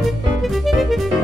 Música